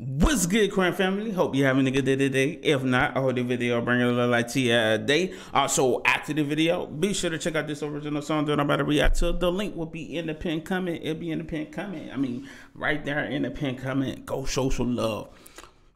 What's good, Crown family? Hope you're having a good day today. If not, I hope the video bring a little light to your day. Also, after the video, be sure to check out this original song that I'm about to react to. The link will be in the pin comment. It'll be in the pin comment. I mean, right there in the pin comment. Go show some love.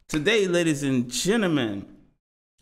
Today, ladies and gentlemen,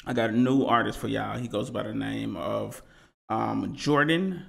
I got a new artist for y'all. He goes by the name of um, Jordan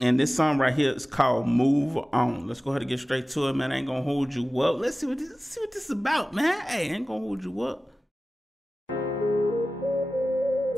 and this song right here is called Move On. Let's go ahead and get straight to it, man. I ain't gonna hold you up. Let's see what this, see what this is about, man. Hey, I ain't gonna hold you up.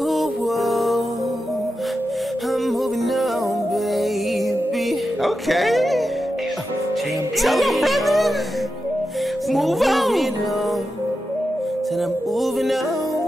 Ooh, whoa. I'm moving on, baby. Okay. Tell him, brother. Move on. Said I'm moving on.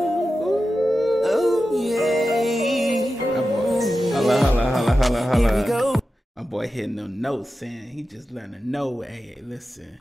Holla, holla, holla, holla. Here we go. My boy hitting them notes saying he just letting her know, hey, listen,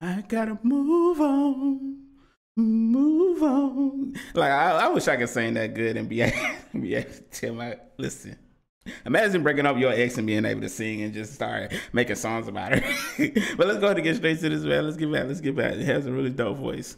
I gotta move on, move on. Like I, I wish I could sing that good and be able, be able to tell my listen. Imagine breaking up your ex and being able to sing and just start making songs about her. but let's go ahead and get straight to this man. Let's get back. Let's get back. It has a really dope voice.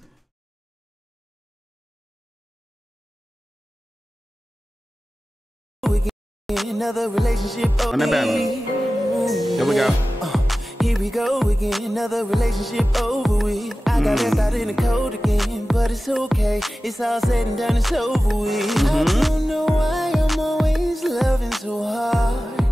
Another relationship. On that battle. Here we go. Uh, here we go again, another relationship over with. I got left out in the cold again, but it's okay. It's all said and done, it's over with. Mm-hmm. I don't know why I'm always loving so hard.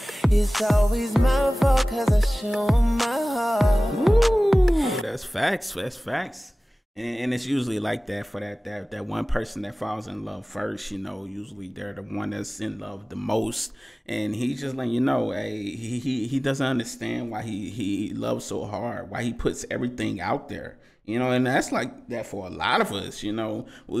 It's always my fault cause I show my heart. Ooh, that's facts. That's facts. And, and it's usually like that for that, that that one person that falls in love first. You know, usually they're the one that's in love the most. And he's just letting you know, hey, he he, he doesn't understand why he he loves so hard, why he puts everything out there. You know, and that's like that for a lot of us. You know, we,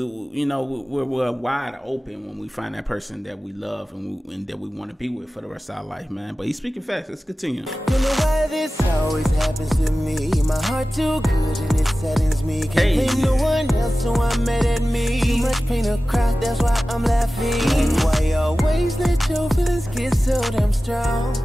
you know we're, we're wide open when we find that person that we love and, we, and that we want to be with for the rest of our life, man. But he's speaking facts. Let's continue. Don't know why this always happens to me. My heart too good and it saddens me. Can't Hey. no one else, so I'm mad at me. Too much pain to cry, that's why I'm laughing. Why you always let your feelings get so damn strong?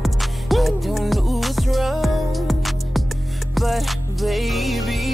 I don't know what's wrong, but baby,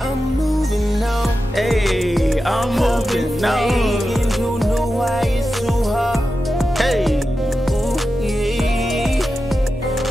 I'm moving on. Hey, I'm moving on. don't know why it's so hard. Hey. Ooh, yeah.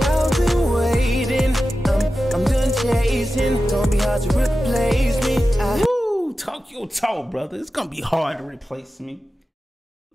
I've been waiting. I'm, I'm done chasing. Gonna be hard to replace me. I Woo, talk your talk, brother. It's gonna be hard to replace me.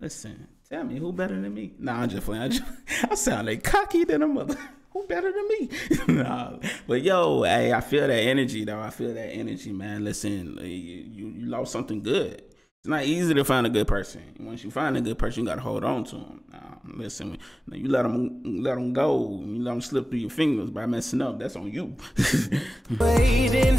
Listen, tell me who better than me? Nah, I'm just playing. I, just, I sound like cocky than a mother. Who better than me? nah, but yo, hey, I feel that energy though. I feel that energy, man. Listen, you, you lost something good. It's not easy to find a good person. Once you find a good person, you gotta hold on to them. Nah, listen, you let them let them go. You let them slip through your fingers by messing up. That's on you. waiting.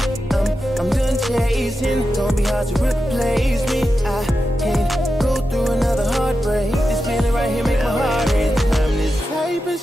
I'm, I'm done chasing. Gonna be hard to replace me. I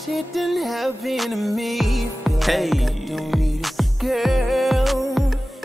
type of shit didn't happen to me. Feel like Hey. I don't need a girl.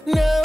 No.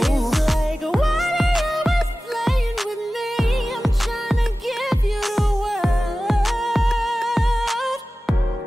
It's like, why they always playing with me? I'm trying to give you the world.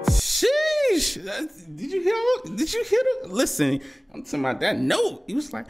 Sheesh! That's- Did you hear? Did you hear? The, listen, I'm talking about that note. He was like,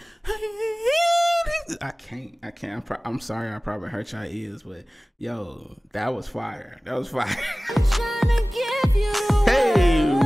I can't, I can't. I'm, pro- I'm sorry, I probably hurt your ears, but yo, that was fire. That was fire. I'm to give you Hey.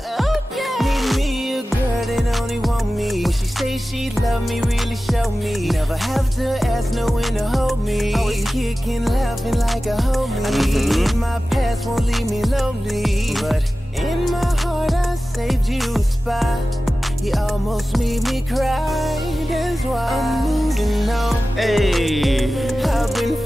Oh, yeah. Need me a girl that only want me. When she say she love me, really show me. Never have to ask no one to hold me. Always kicking, laughing like a homie. I know in my past won't leave me lonely. But in my heart, I saved you a spot. You almost made me cry. That's why I'm moving on. hey, I've been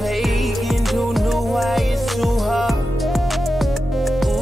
faking, don't know why it's so hard.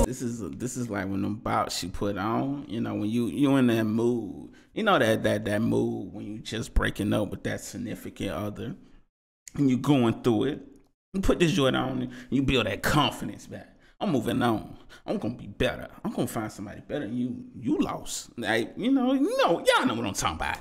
this is this is like when them bouts you put on. You know, when you you in that mood. You know that that that mood when you just breaking up with that significant other, and you going through it. You put this joint on, and you build that confidence back. I'm moving on. I'm gonna be better. I'm gonna find somebody better than you. You lost. Like, you know, you know, y'all know what I'm talking about.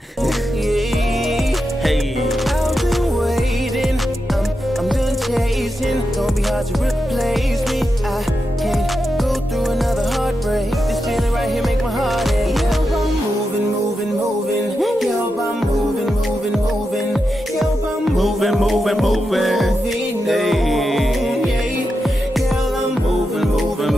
Yeah. Hey. I've been waiting. I'm, I'm done chasing. Don't be hard to replace me. I can't go through another heartbreak. This feeling right here make my heart ache. Yeah, I'm moving, moving, moving. Yeah, I'm moving, moving, moving. Yeah, I'm moving, moving, moving.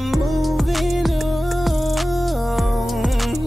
I'm moving on,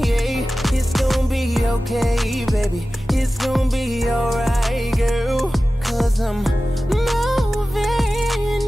yeah. It's gonna be okay, baby. It's gonna be alright, girl. Cause I'm moving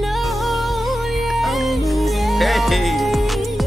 on, yeah. I'm moving Hey.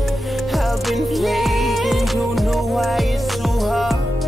I've been playing, don't know why it's so hard.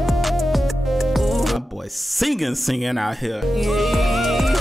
My boy singing, singing out here. Yeah.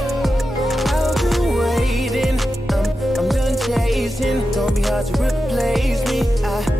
Gonna be hard to replace me. I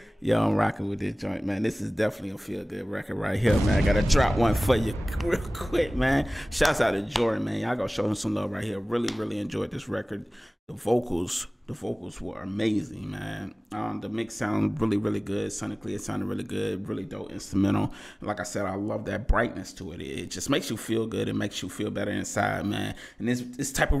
Yo, I'm rocking with this joint, man. This is definitely a feel good record right here, man. I gotta drop one for you real quick, man. Shouts out to Jordan, man. Y'all gotta show him some love right here. Really, really enjoyed this record. The vocals, the vocals were amazing, man. Um, the mix sound really, really good. Sonically, it sounded really good. Really dope instrumental. Like I said, I love that brightness to it. It just makes you feel good. It makes you feel better inside, man. And this this type of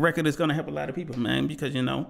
record is gonna help a lot of people, man, because you know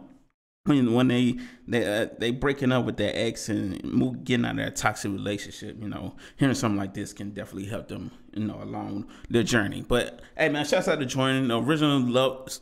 when when they they uh, they breaking up with their ex and move, getting out of that toxic relationship, you know, hearing something like this can definitely help them, you know, along their journey. But hey, man, shouts out to Jordan. The original love.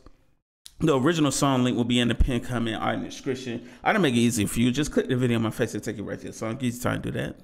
The original song link will be in the pin comment or in the description. I didn't make it easy for you. Just click the video on my face and take it right to the song. Give you time to do that.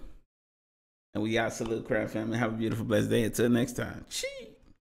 And we out. Salute, Crown family. Have a beautiful, blessed day. Until next time. Cheese.